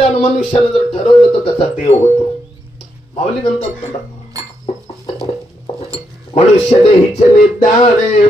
शरीरानं मनुष्यानं जर ठरवलं तर त्याचा देव होतो. माऊली म्हणतात मनुष्य देहीचे निदाने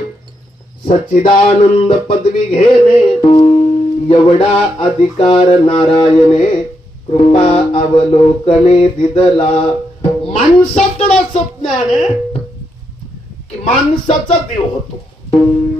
सच्चिदानंद पदवी घेणे एवढा अधिकार नारायणे कृपा अवलोकने दिदला. माणसाकडं असं ज्ञान आहे की माणसाचा देव होतो.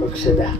लक्ष द्या.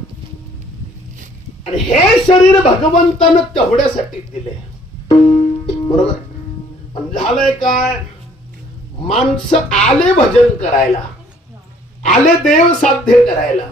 आणि हे शरीर भगवंतानं तेवढ्यासाठी दिले बरोबर? झालंय काय? माणसं आले भजन करायला. आले देव साध्य करायला.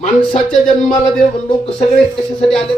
माणसाच्या जन्माला देव लोक सगळे कशासाठी आले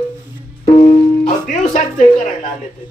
देव साध्य करायला आले ते.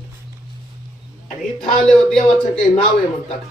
आणि इथं आले देवाचं काही नाव आहे म्हणता का?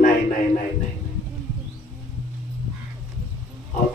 नाही नाही नाही नाही.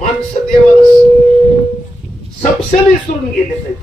माणसं देवाला सबसे विसरून गेले ते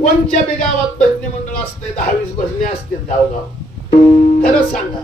कोणच्या बी गावात भजनी मंडळ असते दहा वीस भजने असतील गावगाव. खर सांगा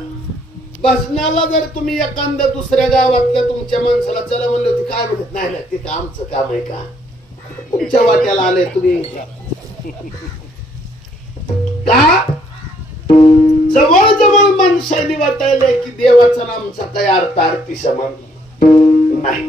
भजनाला जर तुम्ही एखाद्या दुसऱ्या गावातल्या तुमच्या माणसाला चला म्हणले होते काय म्हणत नाही ना ते आमचं काम आहे का? तुमच्या वाट्याला आले तुम्ही. का? जवळ जवळ माणसाने वाटायला की देवाचा नामचा आमचा काही अर्थ आरती समान नाही.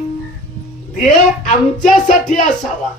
देव आमच्यासाठी असावा.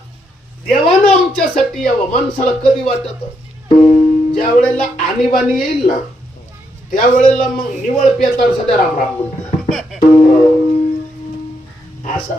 देवानं तुमच्यासाठी यावं माणसाला कधी वाटत? ज्या वेळेला आणीबाणी येईल ना त्यावेळेला मग निवळ पेतार सध्या राम राम म्हणतात हो. असा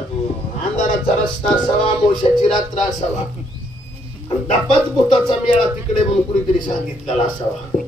अंधाराचा रस्ता असावा मोशाची रात्र असावा. आणि दपाच भूताचा मेळा तिकडे म्हणून कुणीतरी सांगितलेला असावा.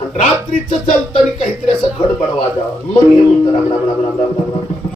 आणि रात्रीच चालताना काहीतरी असं खडबड वाजावा. मग हे म्हणतो राम राम राम राम राम राम राम